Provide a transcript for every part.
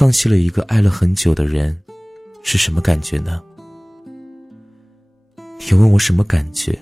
放弃了一个爱了很久的人，是什么感觉呢？你问我什么感觉？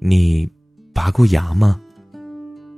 你拔过牙吗？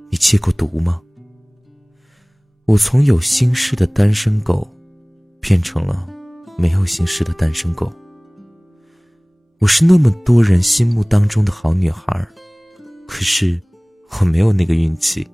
你戒过毒吗？我从有心事的单身狗，变成了没有心事的单身狗。我是那么多人心目当中的好女孩，可是我没有那个运气，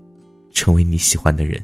成为你喜欢的人。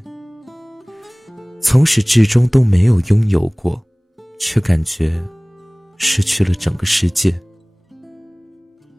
从始至终都没有拥有过，却感觉失去了整个世界。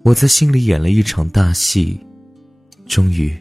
我在心里演了一场大戏，终于，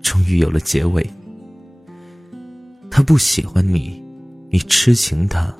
终于有了结尾。他不喜欢你，你痴情他，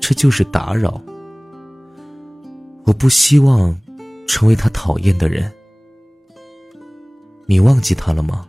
这就是打扰。我不希望成为他讨厌的人。你忘记他了吗？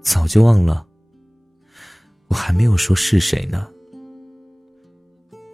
早就忘了。还没有说是谁呢。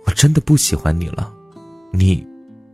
我真的不喜欢你了，你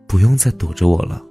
不用再躲着我了。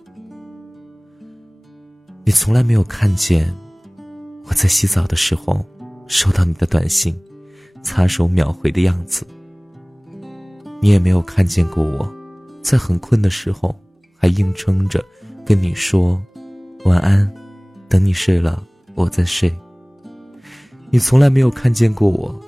你从来没有看见我在洗澡的时候收到你的短信，擦手秒回的样子。你也没有看见过我，在很困的时候还硬撑着跟你说晚安，等你睡了我再睡。你从来没有看见过我。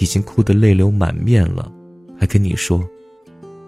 已经哭得泪流满面了，还跟你说：“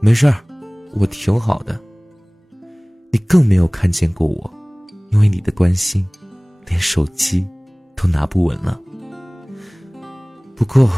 没事儿，我挺好的。”你更没有看见过我，因为你的关心，连手机都拿不稳了。不过，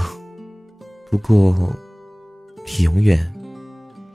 不过，你永远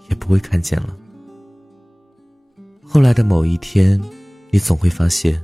也不会看见了。后来的某一天，你总会发现，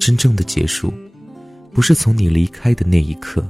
真正的结束，不是从你离开的那一刻。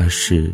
而是，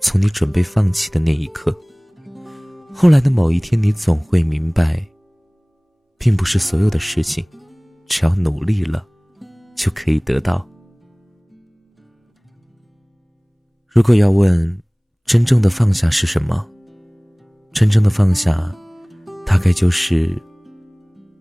从你准备放弃的那一刻。后来的某一天，你总会明白，并不是所有的事情，只要努力了，就可以得到。如果要问，真正的放下是什么？真正的放下，大概就是，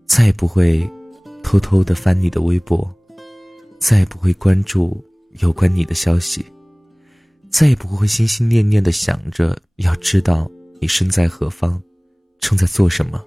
再也不会偷偷的翻你的微博，再也不会关注有关你的消息。再也不会心心念念的想着要知道你身在何方，正在做什么。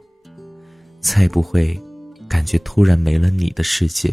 再也不会感觉突然没了你的世界，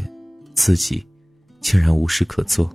自己竟然无事可做。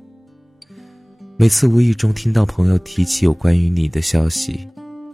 每次无意中听到朋友提起有关于你的消息，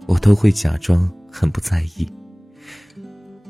我都会假装很不在意。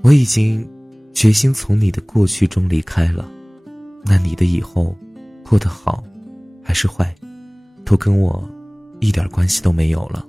我已经决心从你的过去中离开了，那你的以后过得好还是坏，都跟我。一点关系都没有了。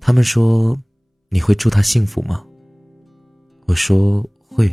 他们说：“你会祝他幸福吗？”我说：“会。”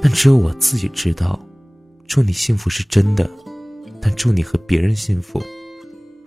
但只有我自己知道，祝你幸福是真的，但祝你和别人幸福，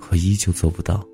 我依旧做不到。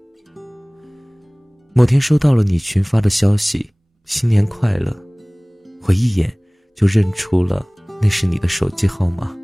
某天收到了你群发的消息：“新年快乐！”我一眼就认出了那是你的手机号码。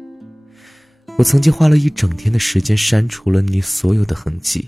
我曾经花了一整天的时间删除了你所有的痕迹，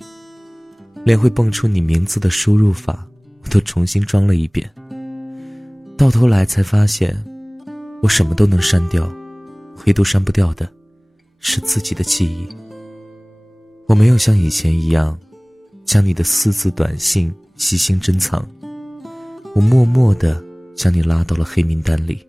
连会蹦出你名字的输入法我都重新装了一遍。到头来才发现，我什么都能删掉，唯独删不掉的，是自己的记忆。我没有像以前一样，将你的私字短信细心珍藏，我默默的将你拉到了黑名单里，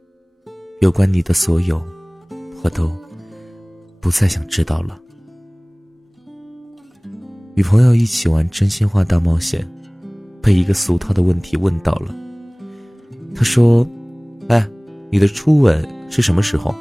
有关你的所有，我都。不再想知道了。与朋友一起玩真心话大冒险，被一个俗套的问题问到了。他说：“哎，你的初吻是什么时候？”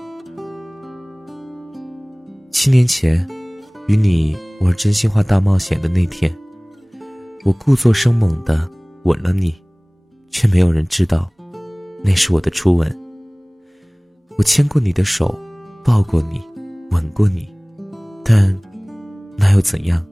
七年前，与你玩真心话大冒险的那天，我故作生猛的吻了你，却没有人知道，那是我的初吻。我牵过你的手，抱过你。吻过你，但那又怎样？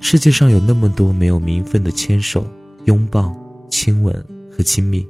世界上有那么多没有名分的牵手、拥抱、亲吻和亲密，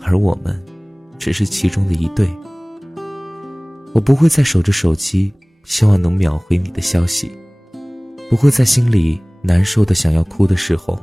而我们只是其中的一对。我不会再守着手机，希望能秒回你的消息；不会在心里难受的想要哭的时候，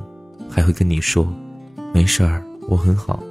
还会跟你说“没事儿，我很好”；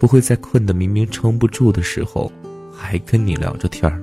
不会在困得明明撑不住的时候，还跟你聊着天儿。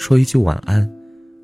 说一句晚安，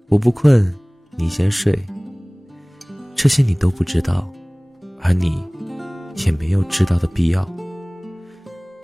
我不困，你先睡。这些你都不知道，而你也没有知道的必要。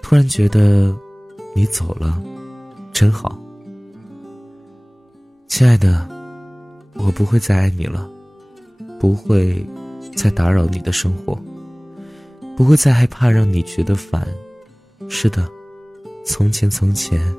突然觉得你走了，真好，亲爱的，我不会再爱你了，不会再打扰你的生活，不会再害怕让你觉得烦。是的，从前从前，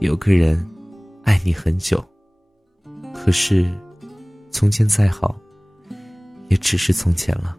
有个人爱你很久，可是，从前再好，也只是从前了。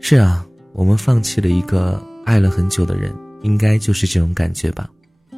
是啊，我们放弃了一个爱了很久的人，应该就是这种感觉吧。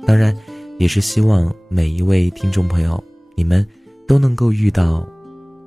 当然，也是希望每一位听众朋友，你们都能够遇到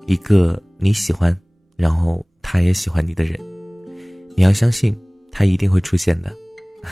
一个你喜欢，然后他也喜欢你的人。你要相信，他一定会出现的。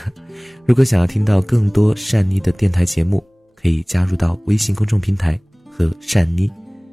如果想要听到更多善妮的电台节目，可以加入到微信公众平台和善妮，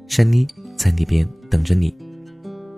善妮在那边等着你。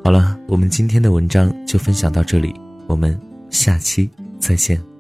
好了，我们今天的文章就分享到这里，我们下期再见。